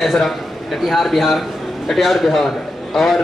है सर कटिहार बिहार। कटिहार बिहार। और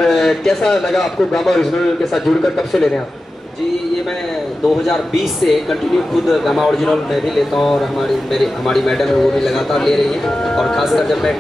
कैसा लगा आपको गामा ओरिजिनल के साथ जुड़कर? कब से ले रहे हैं आप? जी ये मैं 2020 से कंटिन्यू खुद गामा ओरिजिनल मैं भी लेता हूँ और हमारी मेरी हमारी मैडम है वो भी लगातार ले रही है। और खासकर जब मैं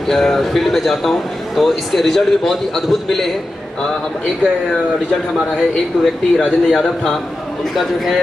फ़ील्ड में जाता हूँ तो इसके रिज़ल्ट भी बहुत ही अद्भुत मिले हैं। हम एक रिज़ल्ट हमारा है एक व्यक्ति राजेंद्र यादव था। उनका जो है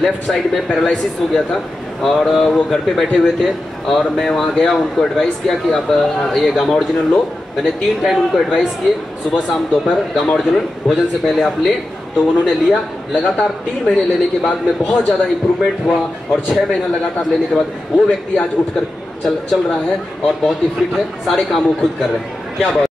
लेफ़्ट साइड में पैरालिसिस हो गया था। और वो घर पे बैठे हुए थे और मैं वहाँ गया, उनको एडवाइस किया कि आप ये गामा ओरिजिनल लो। मैंने तीन टाइम उनको एडवाइस किए, सुबह शाम दोपहर गामा ओरिजिनल भोजन से पहले आप लें। तो उन्होंने लिया। लगातार तीन महीने लेने के बाद में बहुत ज़्यादा इम्प्रूवमेंट हुआ और छः महीना लगातार लेने के बाद वो व्यक्ति आज उठकर चल चल रहा है और बहुत ही फिट है, सारे काम वो खुद कर रहे हैं। क्या बात